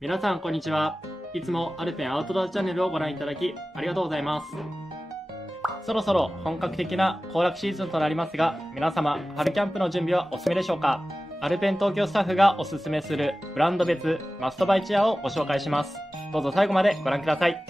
皆さんこんにちは。いつもアルペンアウトドアチャンネルをご覧いただきありがとうございます。そろそろ本格的な行楽シーズンとなりますが、皆様、春キャンプの準備はお済みでしょうか？アルペン東京スタッフがおすすめするブランド別マストバイチェアをご紹介します。どうぞ最後までご覧ください。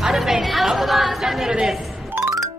アルペンアウトドアチャンネルです。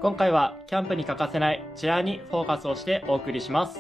今回はキャンプに欠かせないチェアにフォーカスをしてお送りします。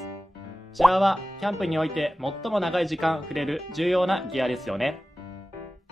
チアはキャンプにおいて最も長い時間触れる重要なギアですよね。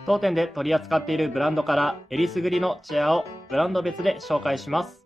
当店で取り扱っているブランドからえりすぐりのチェアをブランド別で紹介します。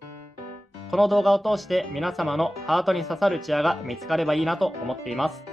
この動画を通して皆様のハートに刺さるチェアが見つかればいいなと思っています。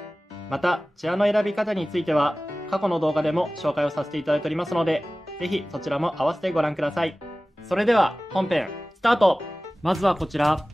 また、チェアの選び方については過去の動画でも紹介をさせていただいておりますので、ぜひそちらも合わせてご覧ください。それでは本編スタートまずはこちら。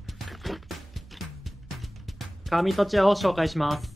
カーミットチェアを紹介します。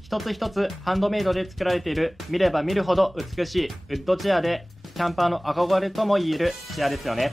一つ一つハンドメイドで作られている見れば見るほど美しいウッドチェアでキャンパーの憧れとも言えるチェアですよね。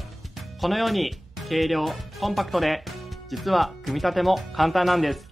このように軽量、コンパクトで実は組み立ても簡単なんです。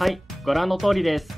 はい、ご覧の通りです。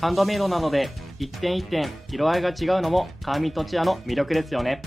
ハンドメイドなので一点一点色合いが違うのもカーミットチェアの魅力ですよね。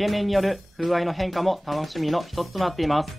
経年による風合いの変化も楽しみの一つとなっています。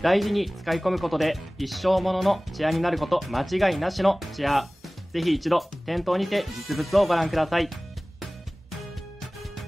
大事に使い込むことで一生もののチェアになること間違いなしのチェア。ぜひ一度店頭にて実物をご覧ください。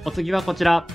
お次はこちら。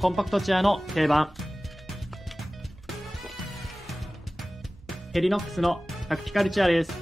コンパクトチェアの定番。ヘリノックスのタクティカルチェアです。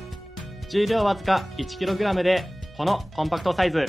重量わずか 1kg でこのコンパクトサイズ。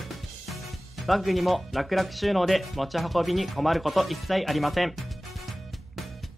バッグにも楽々収納で持ち運びに困ること一切ありません。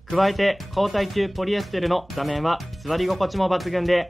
加えて高耐久ポリエステルの座面は座り心地も抜群で、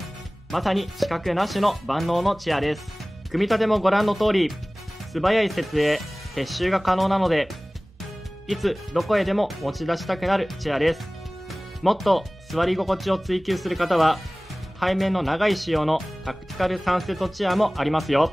まさに資格なしの万能のチェアです。組み立てもご覧の通り、素早い設営、撤収が可能なので、いつどこへでも持ち出したくなるチェアです。もっと座り心地を追求する方は、背面の長い仕様のタクティカルサンセットチェアもありますよ。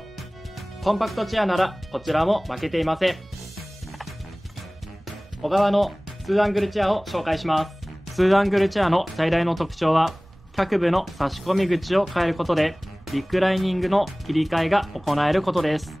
コンパクトチェアならこちらも負けていません。小川の2アングルチェアを紹介します。2アングルチェアの最大の特徴は、脚部の差し込み口を変えることで、リクライニングの切り替えが行えることです。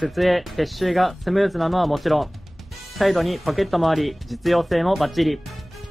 設営、撤収がスムーズなのはもちろん、サイドにポケットもあり、実用性もバッチリ。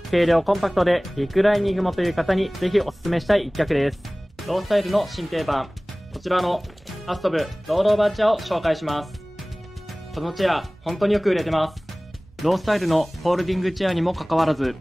軽量コンパクトでリクライニングもという方にぜひお勧めしたい一脚です。ロースタイルの新定番、こちらのアストブロードオーバーチェアを紹介します。このチェア、本当によく売れてます。ロースタイルのフォールディングチェアにもかかわらず、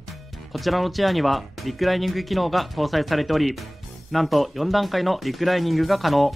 こちらのチェアにはリクライニング機能が搭載されており、なんと4段階のリクライニングが可能。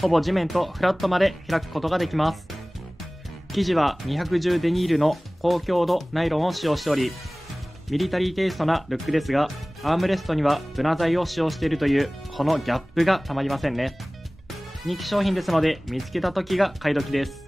ほぼ地面とフラットまで開くことができます。生地は210デニールの高強度ナイロンを使用しており、ミリタリーテイストなルックですが、アームレストにはブナ材を使用しているという、このギャップがたまりませんね。人気商品ですので、見つけた時が買い時です。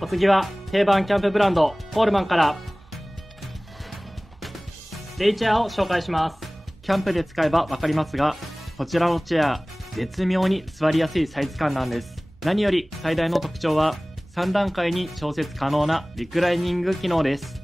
お次は、定番キャンプブランド、コールマンから、レイチェアを紹介します。キャンプで使えばわかりますが、こちらのチェア、絶妙に座りやすいサイズ感なんです。何より最大の特徴は、3段階に調節可能なリクライニング機能です。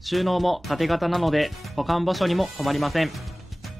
収納も縦型なので保管場所にも困りません。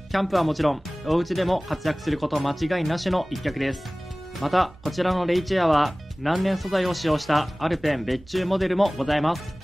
キャンプはもちろん、お家でも活躍すること間違いなしの一脚です。また、こちらのレイチェアは難燃素材を使用したアルペン別注モデルもございます。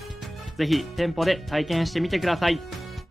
ぜひ店舗で体験してみてください。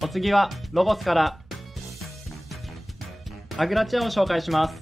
お次はロゴスからアグラチェアを紹介します。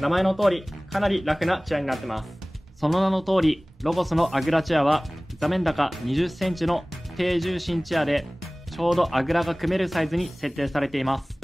名前の通り、かなり楽なチェアになってます。その名の通り、ロゴスのアグラチェアは座面高20センチの低重心チェアでちょうどあぐらが組めるサイズに設定されています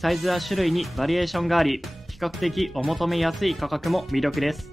サイズや種類にバリエーションがあり較的お求めやすい価格も魅力です。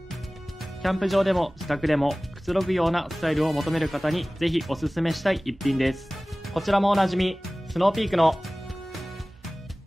キャンプ場でも自宅でもくつろぐようなスタイルを求める方にぜひおすすめしたい一品です。こちらもおなじみスノーピークの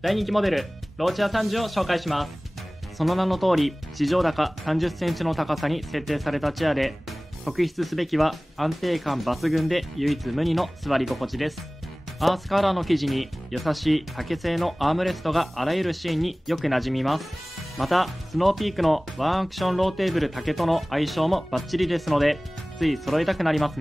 大人気モデルローチェア30を紹介します。その名の通り地上高30センチの高さに設定されたチェアで特筆すべきは安定感抜群で唯一無二の座り心地です。アースカラーの生地に優しい竹製のアームレストがあらゆるシーンによく馴染みますまたスノーピークのワンアクションローテーブル竹との相性もバッチリですのでつい揃えたくなります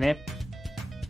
ね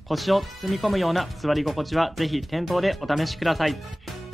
腰を包み込むような座り心地はぜひ店頭でお試しください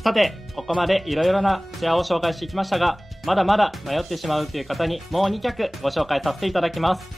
さて、ここまでいろいろなチェアを紹介してきましたが、まだまだ迷ってしまうという方にもう2脚ご紹介させていただきます。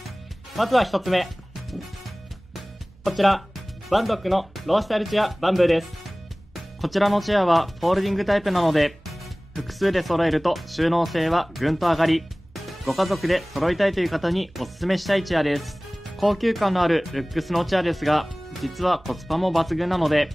まずは1つ目。こちら、バンドックのロースタイルチェアバンブーです。こちらのチェアはフォールディングタイプなので、複数で揃えると収納性はぐんと上がり、ご家族で揃いたいという方におすすめしたいチェアです。高級感のあるルックスのチェアですが、実はコスパも抜群なので、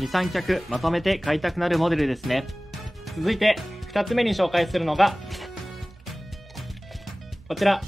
2、3脚まとめて買いたくなるモデルですね。続いて、2つ目に紹介するのが、こちら、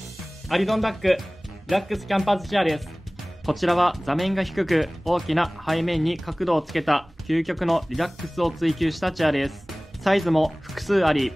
アリゾンダック、リラックスキャンパーズチェアです。こちらは座面が低く大きな背面に角度をつけた究極のリラックスを追求したチェアです。サイズも複数あり、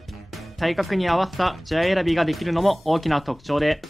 体格に合わせたチェア選びができるのも大きな特徴で、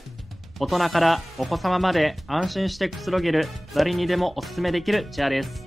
大人からお子様まで安心してくつろげる誰にでもおすすめできるチェアです。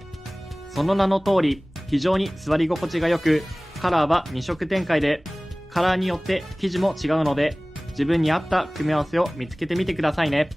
その名の通り、非常に座り心地が良く、カラーは2色展開で、カラーによって生地も違うので、自分に合った組み合わせを見つけてみてくださいね。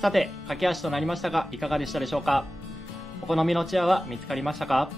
さて、駆け足となりましたが、いかがでしたでしょうか？お好みのチェアは見つかりましたか？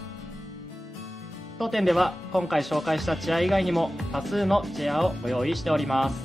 当店では今回紹介したチェア以外にも多数のチェアをご用意しております。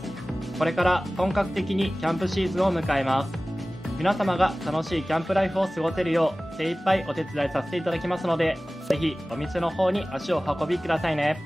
これから本格的にキャンプシーズンを迎えます。皆様が楽しいキャンプライフを過ごせるよう精一杯お手伝いさせていただきますのでぜひお店の方に足を運びくださいね。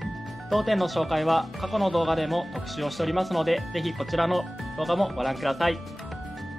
当店の紹介は過去の動画でも特集をしておりますのでぜひこちらの動画もご覧ください。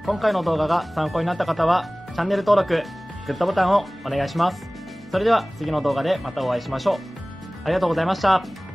今回の動画が参考になった方はチャンネル登録グッドボタンをお願いしますそれでは次の動画でまたお会いしましょうありがとうございました。